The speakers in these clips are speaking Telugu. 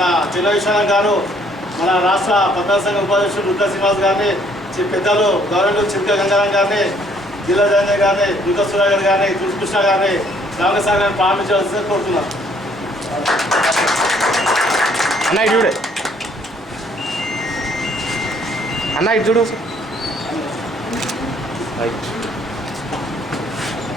మన చిన్న విశ్వనాథ్ గారు మన రాష్ట్ర పత్రికా సంఘ ఉపాధ్యక్షుడు రుద్ర శ్రీనివాస్ గారిని చి- పెద్దలు గవర్నమెంట్ చిత్క గంగారాం గారిని జిల్లా జగన్ గారిని దుర్గా సుధాకర్ గారిని తులసికృష్ణ గారిని రామసాగర్ గారిని ప్రారంభించవలసింది కోరుతున్నాం. అన్న ఇటు చూడే. అన్న చూడు. రైట్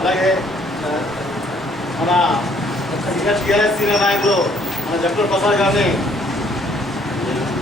అలాగే ఆ, మన టీఆర్ఎస్ సీనియర్ నాయకులు మన జగన్ ప్రసాద్ గారిని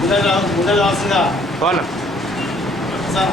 ముందే ముందే రావాల్సిందిగా బాగున్నా సార్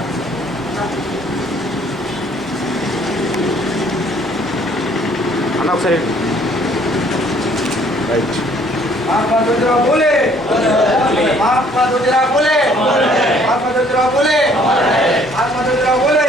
అన్న ఒకసారి ఇటు. రైట్ महात्मा ज्योतिराव बोले महात्मा ज्योतिराव बोले महात्मा ज्योतिराव बोले महात्मा ज्योतिराव बोले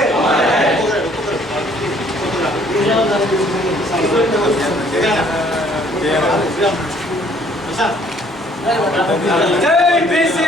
జై బీసీ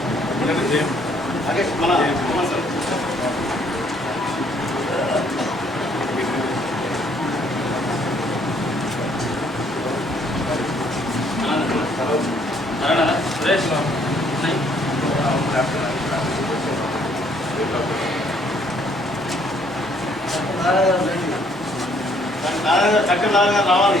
నారాయణ గారు నారాయణ రావాలి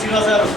శ్రీనివాస్ గారు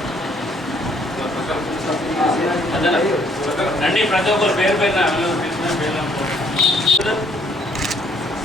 రండి ప్రతి ఒక్కరు పేరు పేరున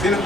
పేరు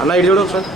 అన్న ఇటు చూడు ఒకసారి.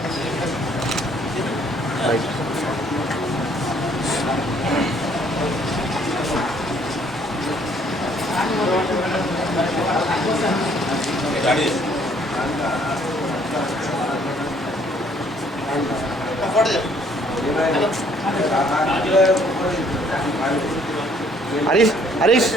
హరీష్ హరీష్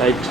రైట్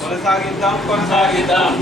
కొనసాగిద్దాం కొనసాగిద్దాం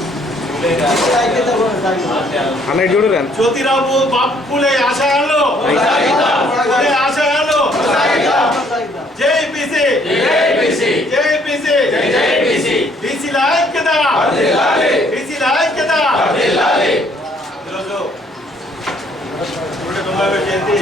అన్నయ్య చూడు జ్యోతిరావు బాపు పూలే ఆశయాలు ఆశయాలు జై బీసీ జై బీసీ. జై బీసీ. జై బీసీ బీసీల ఐక్యత. బీసీల ఐక్యత. ఈరోజు తొంభై జయంతి.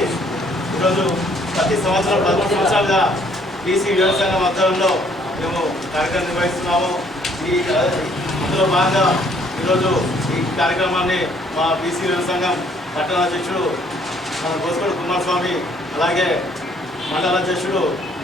ఈరోజు ప్రతి సంవత్సరం పదమూడు సంవత్సరాలుగా బీసీ వ్యవసాయ మధ్యంలో మేము కార్యక్రమం నిర్వహిస్తున్నాము. ఈ అందులో భాగంగా ఈరోజు ఈ కార్యక్రమాన్ని మా బీసీ సంఘం పట్టణ అధ్యక్షుడు మన గోసుకోడు కుమారస్వామి అలాగే మండల అధ్యక్షుడు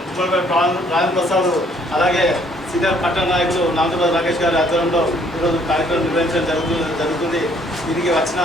ఉమ్మడిపల్లి రాజేంద్ర ప్రసాద్ అలాగే సీనియర్ పట్టణ నాయకులు నామదుల రాకేష్ గారి ఆధ్వర్యంలో ఈరోజు కార్యక్రమం నిర్వహించడం జరుగుతుంది జరుగుతుంది. దీనికి వచ్చిన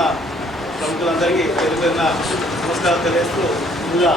ప్రముఖులందరికీ పేరు పేరున నమస్కారం తెలియజేస్తూ ముందుగా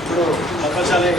ఇప్పుడు పద్మశాలి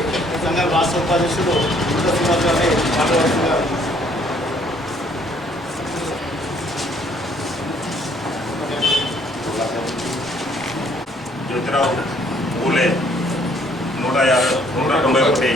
సంఘం రాష్ట్ర ఉపాధ్యక్షుడు ఉత్తర మాట్లాడుతున్నారు గారిని జ్యోతిరావు పూలే నూట యాభై నూట తొంభై ఒకటి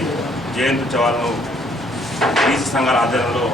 జయంతి ఉత్సవాలను బీసీ సంఘాల ఆధ్వర్యంలో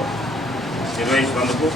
నిర్వహించినందుకు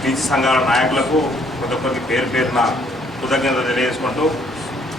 బీసీ సంఘాల నాయకులకు ప్రతి ఒక్కరికి పేరు పేరున కృతజ్ఞత తెలియజేసుకుంటూ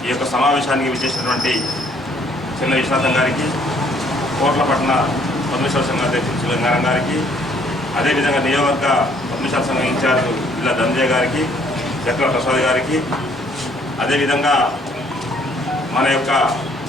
ఈ యొక్క సమావేశానికి విచ్చేసినటువంటి చిన్న విశ్వనాథం గారికి కోట్లపట్న పరమేశ్వర సంఘ అధ్యక్షుడు చిలంగారం గారికి అదేవిధంగా నియోజకవర్గ పరమేశ్వర సంఘం ఇన్ఛార్జ్ జిల్లా ధనంజయ్ గారికి చక్ర ప్రసాద్ గారికి అదేవిధంగా మన యొక్క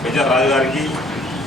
విజయ రాజు గారికి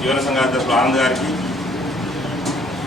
యువన సంఘ అధ్యక్షులు ఆనంద్ గారికి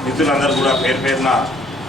మిత్రులందరూ కూడా పేరు పేరున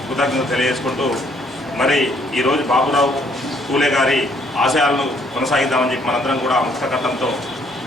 కృతజ్ఞతలు తెలియజేసుకుంటూ మరి ఈరోజు బాబురావు పూలే గారి ఆశయాలను కొనసాగిద్దామని చెప్పి మనందరం కూడా ముక్తకట్టంతో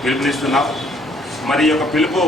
పిలుపునిస్తున్నాం. మరి ఈ యొక్క పిలుపు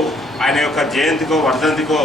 ఆయన యొక్క జయంతికో వర్ధంతికో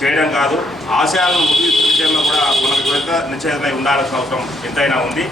చేయడం కాదు ఆశయాలను ముందు విషయంలో కూడా మనకు నిశ్చయమై ఉండాల్సిన అవసరం ఎంతైనా ఉంది.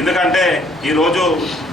ఎందుకంటే ఈరోజు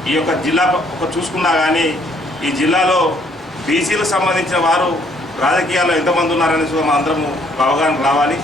ఈ యొక్క జిల్లా ఒక చూసుకున్నా కానీ ఈ జిల్లాలో బీసీలకు సంబంధించిన వారు రాజకీయాల్లో ఎంతమంది ఉన్నారనేసి మన అందరము అవగాహన రావాలి.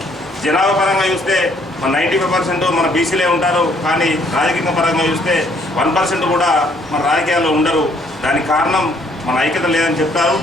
జనాభా పరంగా చూస్తే మన నైంటీ ఫైవ్ పర్సెంట్ మన బీసీలే ఉంటారు కానీ రాజకీయ పరంగా చూస్తే వన్ పర్సెంట్ కూడా మన రాజకీయాల్లో ఉండరు. దానికి కారణం మన ఐక్యత లేదని చెప్తారు.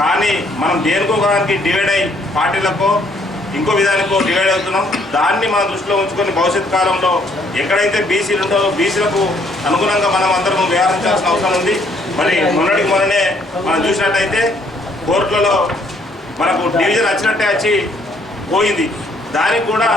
కానీ మనం దేనికోవడానికి డివైడ్ అయ్యి పార్టీలకో ఇంకో విధానికి డివైడ్ అవుతున్నాం. దాన్ని మన దృష్టిలో ఉంచుకొని భవిష్యత్ కాలంలో ఎక్కడైతే బీసీలు ఉందో బీసీలకు అనుగుణంగా మనం అందరం వ్యవహరించాల్సిన అవసరం ఉంది. మరి మొన్నటికి మొన్ననే మనం చూసినట్టయితే కోర్టులలో మనకు డివిజన్ వచ్చినట్టే వచ్చి పోయింది. దానికి కూడా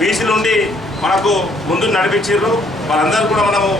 బీసీలుండి మనకు ముందు నడిపించారు వాళ్ళందరూ కూడా మనము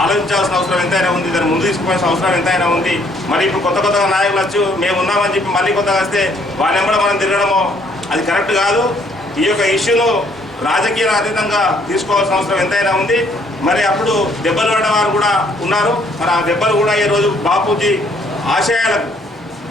ఆలోచించాల్సిన అవసరం ఎంతైనా ఉంది. దాన్ని ముందు తీసుకోవాల్సిన అవసరం ఎంతైనా ఉంది. మరి ఇప్పుడు కొత్త కొత్తగా నాయకులు వచ్చు మేము ఉన్నామని చెప్పి మళ్ళీ కొత్తగా వస్తే వాళ్ళ వెంబడ మనం తిరగడము అది కరెక్ట్ కాదు. ఈ యొక్క ఇష్యూను రాజకీయాల అతీతంగా తీసుకోవాల్సిన అవసరం ఎంతైనా ఉంది. మరి అప్పుడు దెబ్బలు పడిన వారు కూడా ఉన్నారు. మరి ఆ దెబ్బలు కూడా ఈరోజు బాపూజీ ఆశయాలకు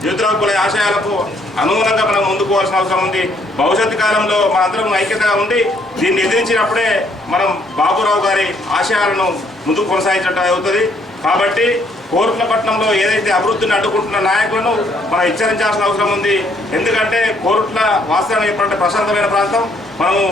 జ్యోతిరావు పులే ఆశయాలకు అనుగుణంగా మనం ముందుకు పోవాల్సిన అవసరం ఉంది. భవిష్యత్తు కాలంలో మనందరం ఐక్యతగా ఉండి దీన్ని ఎదిరించినప్పుడే మనం బాబురావు గారి ఆశయాలను ముందుకు కొనసాగించడం అవుతుంది. కాబట్టి కోరుట్లపట్నంలో ఏదైతే అభివృద్ధిని అడ్డుకుంటున్న నాయకులను మనం హెచ్చరించాల్సిన అవసరం ఉంది. ఎందుకంటే కోరుట్ల వాస్తవం ఎప్పుడంటే ప్రశాంతమైన ప్రాంతం. మనము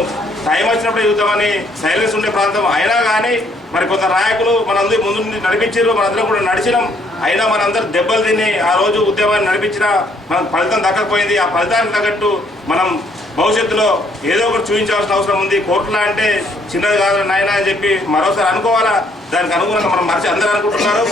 టైం వచ్చినప్పుడు చూద్దామని సైలెన్స్ ఉండే ప్రాంతం. అయినా కానీ మరి కొంత నాయకులు మనందరి ముందు నడిపించారు. మనందరం కూడా నడిచినాం. అయినా మనందరూ దెబ్బలు తిని ఆ రోజు ఉద్యమాన్ని నడిపించిన మనకు ఫలితం దక్కకపోయింది. ఆ ఫలితానికి తగ్గట్టు మనం భవిష్యత్తులో ఏదో ఒకటి చూపించాల్సిన అవసరం ఉంది. కోర్టులా అంటే చిన్నది కాదు నాయన అని చెప్పి మరోసారి అనుకోవాలా? దానికి అనుగుణంగా మనం మర్చి అందరూ అనుకుంటున్నారు.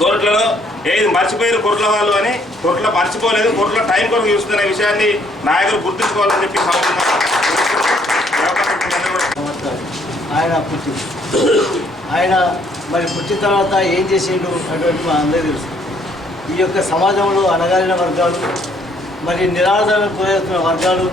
కోర్టులలో ఏది మర్చిపోయారు కోర్టుల వాళ్ళు అని కోర్టులో మర్చిపోలేదు. కోర్టులో టైం కొరకు చూస్తున్న విషయాన్ని నాయకులు గుర్తుంచుకోవాలని చెప్పి ఆయన పుట్టి ఆయన మరి పుట్టిన తర్వాత ఏం చేసిండు అటువంటి మా అందరికీ తెలుసు. ఈ యొక్క సమాజంలో అనగాలిన వర్గాలు మరి నిరాధారణ పోయేస్తున్న వర్గాలు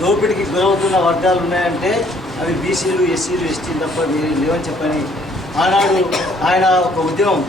దోపిడికి గురవుతున్న వర్గాలు ఉన్నాయంటే అవి బీసీలు ఎస్సీలు ఎస్టీలు తప్ప వేరే లేవని చెప్పని ఆనాడు ఆయన ఒక ఉద్యమం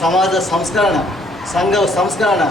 సమాజ సంస్కరణ సంఘ సంస్కరణ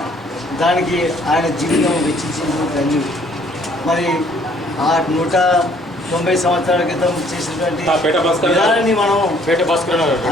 దానికి ఆయన జీవితం వెచ్చించింది అన్ని మరి ఆ నూట తొంభై సంవత్సరాల క్రితం చేసినటువంటి. విధానాన్ని మనం.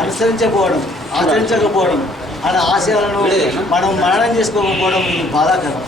అనుసరించకపోవడం ఆచరించకపోవడం అనే ఆశయాలను మనం మననం చేసుకోకపోవడం ఇది బాధాకరం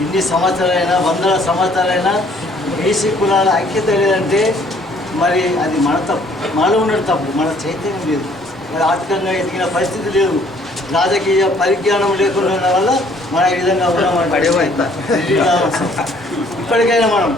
ఇన్ని సంవత్సరాలైనా వందల సంవత్సరాలైనా బీసీ కులాల ఐక్యత లేదంటే మరి అది మన తప్పు మనలో ఉన్న తప్పు మన చైతన్యం లేదు మరి ఆర్థికంగా ఎదిగిన పరిస్థితి లేదు. రాజకీయ పరిజ్ఞానం లేకుండా వల్ల మనం ఈ విధంగా ఉన్నాం ఇప్పటికైనా మనం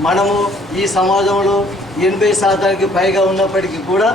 మనము ఈ సమాజంలో ఎనభై శాతానికి పైగా ఉన్నప్పటికీ కూడా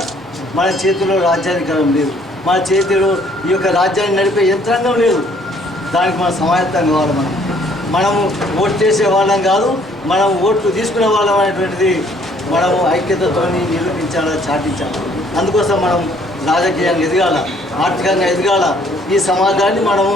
మన చేతిలో రాజ్యాధికారం లేదు. మన చేతిలో ఈ యొక్క రాజ్యాన్ని నడిపే యంత్రాంగం లేదు. దానికి మనం సమాయత్తం కావాలి మనం. మనము ఓటు చేసే వాళ్ళం కాదు మనం ఓట్లు తీసుకునే వాళ్ళం అనేటువంటిది మనము ఐక్యతతో నిరూపించాలా చాటించాలి? అందుకోసం మనం రాజకీయంగా ఎదగాల ఆర్థికంగా ఎదగాల. ఈ సమాజాన్ని మనము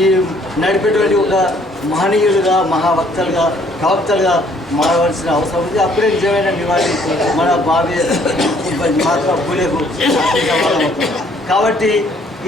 ఈ నడిపేటువంటి ఒక మహనీయులుగా మహావక్తలుగా ప్రవక్తలుగా మారవలసిన అవసరం ఉంది. అప్పుడే నిజమైన నివాళి మన భావ్య మహాత్మా పూలేకు కాబట్టి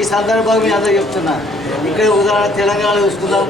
ఈ సందర్భంగా మీ అందరూ చెప్తున్నా ఇక్కడ ఉదాహరణ తెలంగాణ చూసుకుందాం.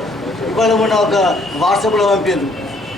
ఇవాళ మొన్న ఒక వాట్సాప్లో పంపారు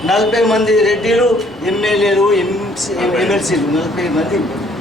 నలభై మంది రెడ్డిలు ఎమ్మెల్యేలు ఎంసీ ఎమ్మెల్సీలు నలభై మంది.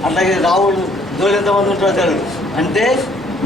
అట్లాగే రావులు దోలు ఎంతమంది ఉంటారో తెలియదు అంటే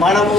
మనము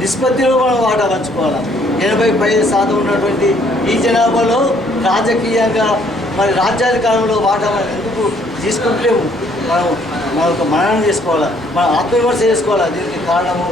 నిష్పత్తిలో మనం వాటా పంచుకోవాలి? ఎనభై పై శాతం ఉన్నటువంటి ఈ జనాభాలో రాజకీయంగా మరి రాజ్యాధికారంలో వాటా మనం ఎందుకు తీసుకుంటలేము? మనం మన యొక్క మననం చేసుకోవాలి? మన ఆత్మవిమర్శ చేసుకోవాలి? దీనికి కారణము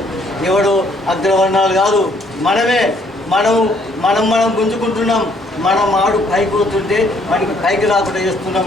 ఎవడో అగ్రవర్ణాలు కాదు. మనమే మనం మనం మనం గుంజుకుంటున్నాం. మనం ఆడు పైకి పోతుంటే మనకి పైకి రాకుండా చేస్తున్నాం.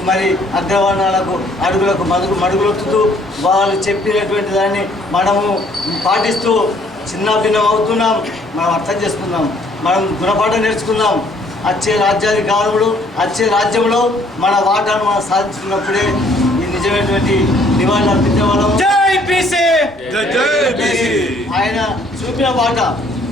మరి అగ్రవర్ణాలకు అడుగులకు మడుగు మడుగులొత్తుతూ వాళ్ళు చెప్పినటువంటి దాన్ని మనము పాటిస్తూ చిన్న భిన్నం అవుతున్నాం మనం అర్థం చేసుకుందాం మనం గుణపాఠం నేర్చుకుందాం. వచ్చే రాజ్యాధికారులు వచ్చే రాజ్యంలో మన వాటాను మనం సాధించుకున్నప్పుడే ఈ నిజమైనటువంటి నివాళులు అర్పించే వాళ్ళం. ఆయన చూపిన బాట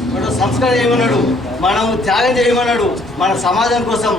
ఇప్పుడు సంస్కారం చేయమన్నాడు మనం త్యాగం చేయమన్నాడు మన సమాజం కోసం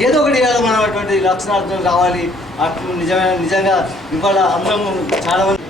ఏదో ఒకటి చేయాలి మనం అటువంటి లక్షణాలతో రావాలి. అటు నిజమైన నిజంగా ఇవాళ అందరం చాలా మంది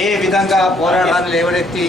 ఏ విధంగా పోరాటాన్ని లేవనెత్తి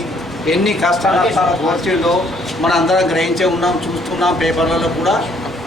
ఎన్ని కష్టాలు నష్టాలు కోర్చిల్లో మన అందరం గ్రహించే ఉన్నాం చూస్తున్నాం పేపర్లలో కూడా.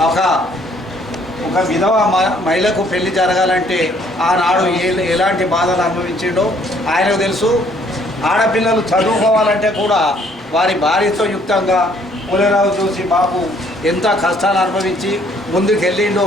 ఒక ఒక విధవ మ- మహిళకు పెళ్ళి జరగాలంటే ఆనాడు ఏ ఎలాంటి బాధలు అనుభవించిండో ఆయనకు తెలుసు. ఆడపిల్లలు చదువుకోవాలంటే కూడా వారి భార్యతో యుక్తంగా పులిరావు చూసి బాబు ఎంత కష్టాలు అనుభవించి ముందుకెళ్ళిండో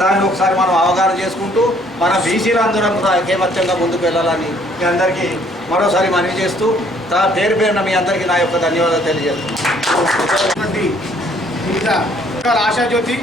దాన్ని ఒకసారి మనం అవగాహన చేసుకుంటూ మన బీసీలందరం కూడా ఐకమత్యంగా ముందుకు వెళ్ళాలని మీ అందరికీ మరోసారి మనవి చేస్తూ తా పేరు పేరున మీ అందరికీ నా యొక్క ధన్యవాదాలు తెలియజేస్తున్నాను ఉన్నటువంటి ఆశాజ్యోతి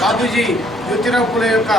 బాబూజీ జ్యోతిరావు పూల యొక్క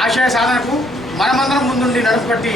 ఆశయ సాధనకు మనమందరం ముందుండి నడుపుకట్టి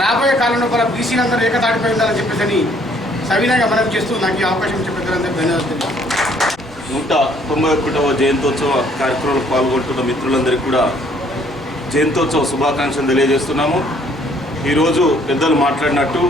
రాబోయే కాలంలో కూడా బీసీలందరూ ఏకతాటిపై ఉండాలని చెప్పేసి సవినయంగా మనం చేస్తూ నాకు ఈ అవకాశం ఇచ్చే ధన్యవాదాలు తెలియజేస్తున్నాను. నూట తొంభై ఒకటవ జయంతోత్సవ కార్యక్రమంలో పాల్గొంటున్న మిత్రులందరికీ కూడా జయంతోత్సవ శుభాకాంక్షలు తెలియజేస్తున్నాము. ఈరోజు పెద్దలు మాట్లాడినట్టు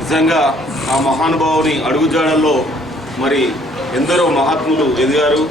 నిజంగా ఆ మహానుభావుని అడుగుజాడల్లో మరి ఎందరో మహాత్ములు ఎదిగారు.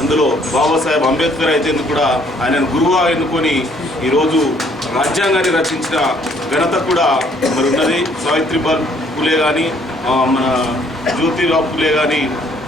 అందులో బాబాసాహెబ్ అంబేద్కర్ అయితే కూడా ఆయనను గురువుగా ఎన్నుకొని ఈరోజు రాజ్యాంగాన్ని రచించిన ఘనత కూడా మరి ఉన్నది. సావిత్రిబాల్ పులే కానీ మన జ్యోతిరావు పులే కానీ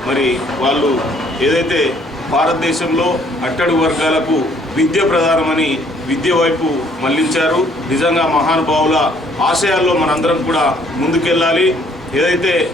మరి వాళ్ళు ఏదైతే భారతదేశంలో అట్టడుగు వర్గాలకు విద్య ప్రధానమని విద్య వైపు మళ్ళించారు నిజంగా మహానుభావుల ఆశయాల్లో మనందరం కూడా ముందుకెళ్ళాలి. ఏదైతే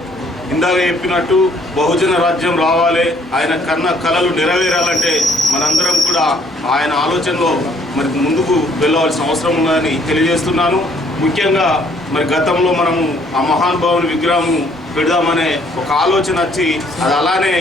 ఇందాక చెప్పినట్టు బహుజన రాజ్యం రావాలి ఆయన కన్న కళలు నెరవేరాలంటే మనందరం కూడా ఆయన ఆలోచనలో మరి ముందుకు వెళ్ళవలసిన అవసరం ఉందని తెలియజేస్తున్నాను. ముఖ్యంగా మరి గతంలో మనము ఆ మహానుభావుని విగ్రహము పెడదామనే ఒక ఆలోచన వచ్చి అది అలానే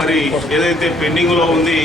మరి ఏదైతే పెండింగ్లో ఉంది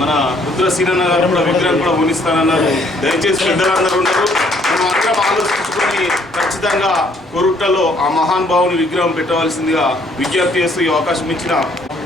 మన రుద్రసీనన్న గారు కూడా విగ్రహం కూడా కొనిస్తానన్నారు. దయచేసి పెద్దలందరూ ఉన్నారు. మనం అందరం ఆలోచించుకొని ఖచ్చితంగా కొరుట్టలో ఆ మహానుభావుని విగ్రహం పెట్టవలసిందిగా విజ్ఞప్తి చేస్తూ ఈ అవకాశం ఇచ్చిన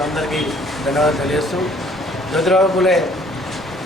అందరికీ ధన్యవాదాలు తెలియజేస్తూ జ్యోతిరావు పూలే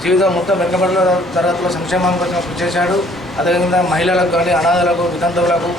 జీవితం మొత్తం వెనుకబడిన తరగతిలో సంక్షేమం కోసం కృషి చేశాడు. అదేవిధంగా మహిళలకు కానీ అనాథలకు వితంతువులకు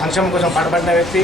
సంక్షేమం కోసం పాటుపడిన వ్యక్తి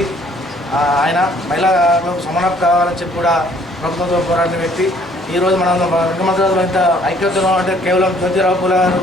ఆయన మహిళలకు సమానం కావాలని చెప్పి కూడా ప్రభుత్వంతో పోరాడిన వ్యక్తి. ఈరోజు మనం వెనుకమంత్రులు ఇంత ఐక్యతలో అంటే కేవలం జ్యోతిరావు పూల గారు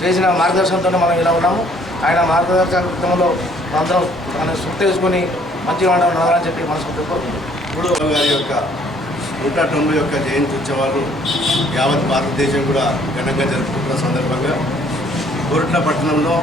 చేసిన మార్గదర్శనంతో మనం ఇలా ఉన్నాము. ఆయన మార్గదర్శకంలో మనందరం మనం స్ఫూర్తి తీసుకొని మంచిగా ఉండాలని చెప్పి మనస్ఫూర్తిగా ఇప్పుడు గారి యొక్క నూట తొంభై యొక్క జయంతి ఉత్సవాలు యావత్ భారతదేశం కూడా ఘనంగా జరుపుకుంటున్న సందర్భంగా కోరుట్ల పట్టణంలో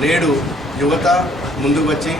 నేడు యువత ముందుకు వచ్చి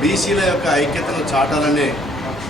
బీసీల యొక్క ఐక్యతను చాటాలనే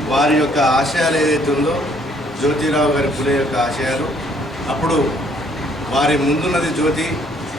వారి యొక్క ఆశయాలు ఏదైతే ఉందో జ్యోతిరావు గారి పులే యొక్క ఆశయాలు అప్పుడు వారి ముందున్నది జ్యోతి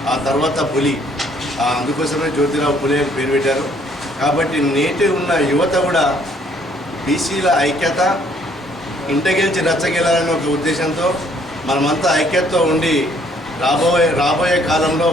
ఆ తర్వాత పులి. ఆ అందుకోసమే జ్యోతిరావు పులే అని పేరు పెట్టారు. కాబట్టి నేటి ఉన్న యువత కూడా బీసీల ఐక్యత ఇంటగెలిచి రచ్చగెలాలనే ఒక ఉద్దేశంతో మనమంతా ఐక్యతతో ఉండి రాబోయే రాబోయే కాలంలో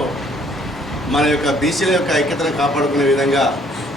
మన యొక్క బీసీల యొక్క ఐక్యతను కాపాడుకునే విధంగా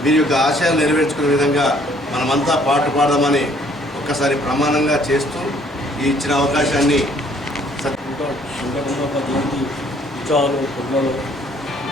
వీరి యొక్క ఆశయాలు నెరవేర్చుకునే విధంగా మనమంతా పాటు పాడదామని ఒక్కసారి ప్రమాణంగా చేస్తూ ఈ ఇచ్చిన అవకాశాన్ని ఒక జయంతి ఉత్సవాలు పొద్దులలో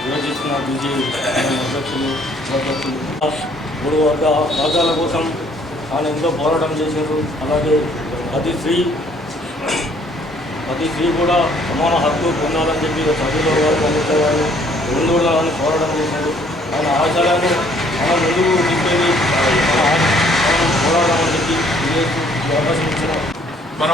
నిర్వహిస్తున్న బీజీ అధ్యక్షులు మూడు వర్గ వర్గాల కోసం ఆయన ఎంతో పోరాటం చేశారు. అలాగే ప్రతి స్త్రీ ప్రతి స్త్రీ కూడా సమాన హక్కు పొందాలని చెప్పి చదువులో వారు పంపించేవారు ముందు పోరాటం చేశాడు. ఆయన ఆచారాన్ని మన ముందుకు నింపేది. పోరాటం ఆ- మనం చెప్పి ఈ అవకాశం ఇచ్చిన.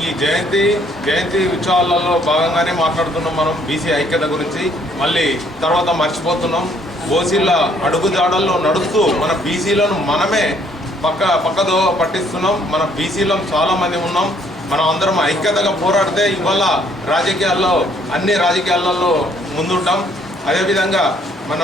ఈ జయంతి జయంతి ఉత్సవాలలో భాగంగానే మాట్లాడుతున్నాం మనం బీసీ ఐక్యత గురించి. మళ్ళీ తర్వాత మర్చిపోతున్నాం. ఓసీల అడుగుజాడల్లో నడుస్తూ మన బీసీలను మనమే పక్క పక్కదో పట్టిస్తున్నాం. మన బీసీలో చాలా మంది ఉన్నాం. మనం అందరం ఐక్యతగా పోరాడితే ఇవాళ రాజకీయాల్లో అన్ని రాజకీయాలలో ముందుంటాం. అదేవిధంగా మన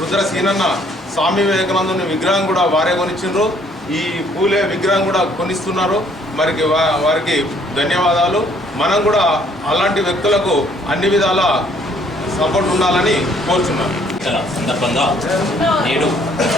రుద్ర సీనన్న స్వామి వివేకానందుని విగ్రహం కూడా వారే కొనిచ్చిండ్రు. ఈ పూలే విగ్రహం కూడా కొనిస్తున్నారు. మరికి వారికి ధన్యవాదాలు. మనం కూడా అలాంటి వ్యక్తులకు అన్ని విధాల సపోర్ట్ ఉండాలని కోరుచున్నాను. సందర్భంగా నేడు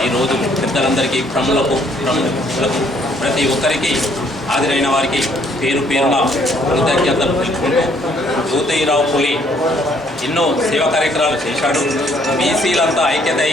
ఈరోజు పెద్దలందరికీ ప్రములకు ప్రముఖులకు ప్రతి ఒక్కరికి హాజరైన వారికి పేరు పేరున కృతజ్ఞతలు తెలుపుకుంటూ జ్యోతిరావు పులి ఎన్నో సేవా కార్యక్రమాలు చేశాడు. బీసీలంతా ఐక్యతై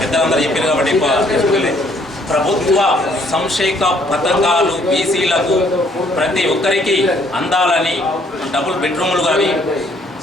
పెద్దలందరూ చెప్పారు కాబట్టి ఎక్కువ ప్రభుత్వ సంక్షేమ పథకాలు బీసీలకు ప్రతి ఒక్కరికి అందాలని డబుల్ బెడ్రూములు కానీ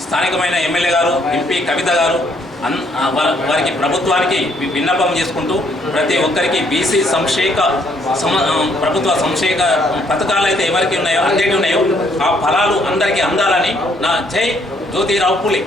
స్థానికమైన ఎమ్మెల్యే గారు ఎంపీ కవిత గారు అన్ వారికి ప్రభుత్వానికి విన్నపం చేసుకుంటూ ప్రతి ఒక్కరికి బీసీ సంక్షేక ప్రభుత్వ సంక్షేక పథకాలు అయితే ఎవరికి ఉన్నాయో అందేటి ఉన్నాయో ఆ ఫలాలు అందరికీ అందాలని నా జై జ్యోతిరావు పులి.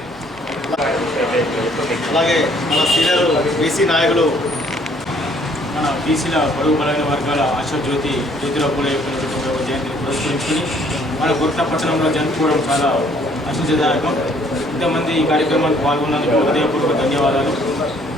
అలాగే మన సీనియర్ బీసీ నాయకులు మన బీసీల పొడుగు బలైన వర్గాల ఆశా జ్యోతి జ్యోతిరావు పులి యొక్క జయంతిని పురస్కరించుకుని మన గుర్త పట్టణంలో జరుపుకోవడం చాలా ఆశించదాయకం ఇంతమంది ఈ కార్యక్రమానికి పాల్గొన్నందుకు హృదయపూర్వక ధన్యవాదాలు.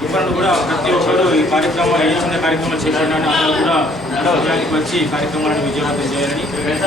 ఇప్పటి కూడా ప్రతి ఒక్కరు ఈ కార్యక్రమాలు ఏ చిన్న కార్యక్రమాలు చేయాలని అందరూ కూడా నడవడానికి వచ్చి ఈ కార్యక్రమాన్ని విజయవంతం చేయాలని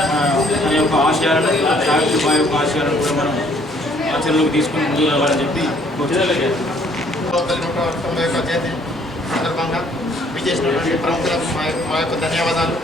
ఆ, తన యొక్క ఆశయాలను సావిత్రిబాయి యొక్క ఆశయాలను కూడా మనం ఆచరణలోకి తీసుకుని ముందుకు రావాలని చెప్పి యొక్క జయంతి సందర్భంగా విజేసినటువంటి ప్రముఖులకు మా యొక్క- మా యొక్క ధన్యవాదాలు.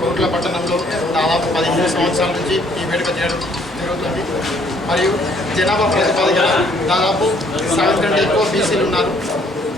కోట్ల పట్టణంలో దాదాపు పదిహేను సంవత్సరాల నుంచి ఈ వేడుక చేయడం జరుగుతుంది. మరియు జనాభా ప్రతిపాదిక దాదాపు సగం కంటే ఎక్కువ బీసీలు ఉన్నారు.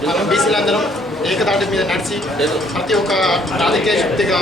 మనం బీసీలందరం ఏకతాటి మీద నడిచి ప్రతి ఒక్క రాజకీయ శక్తిగా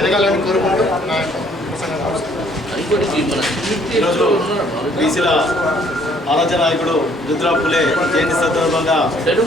ఎదగాలని కోరుకుంటూ నా బీసీల ఆలోచన నాయకుడు రుద్రా పులే జయంతి సందర్భంగా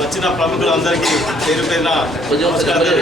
వచ్చిన ప్రముఖులందరికీ పేరు పేరున నమస్కారం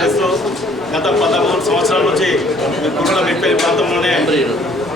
గత పదమూడు సంవత్సరాల నుంచి కుటుంబ మెట్పల్లి ప్రాంతంలోనే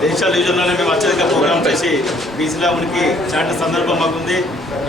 దేశాల డివిజన్లోనే మేము అత్యధిక ప్రోగ్రాం చేసి బీసీల ఉనికి చాటిన సందర్భం మాకుంది.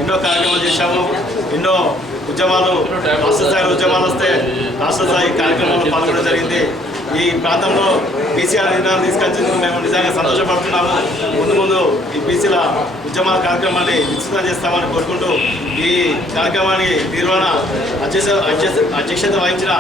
ఎన్నో కార్యక్రమాలు చేశాము. ఎన్నో ఉద్యమాలు రాష్ట్ర స్థాయి ఉద్యమాలు వస్తే రాష్ట్ర స్థాయి పాల్గొనడం జరిగింది. ఈ ప్రాంతంలో బీసీఆర్ నిర్ణయం తీసుకొచ్చేందుకు మేము నిజంగా సంతోషపడుతున్నాము. ముందు ముందు ఈ బీసీల ఉద్యమ కార్యక్రమాన్ని విస్తృతం చేస్తామని కోరుకుంటూ ఈ కార్యక్రమాన్ని నిర్వహణ అధ్యక్ష అధ్యక్షత వహించిన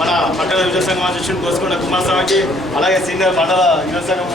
మన పట్టణ యువజన సంఘం అధ్యక్షుడు కోసుకున్న కుమారస్వామికి అలాగే సీనియర్ మండల యువజన సంఘం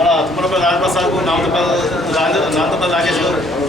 మన తుమ్మలపల్లి రాజప్రసాద్కు నామతపల్లి రాజేష్ రాకేష్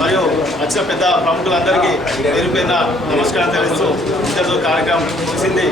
మరియు వచ్చిన పెద్ద ప్రముఖులందరికీ పేరు పేరున నమస్కారం తెలుస్తూ ఇంతతో కార్యక్రమం ముగిసింది.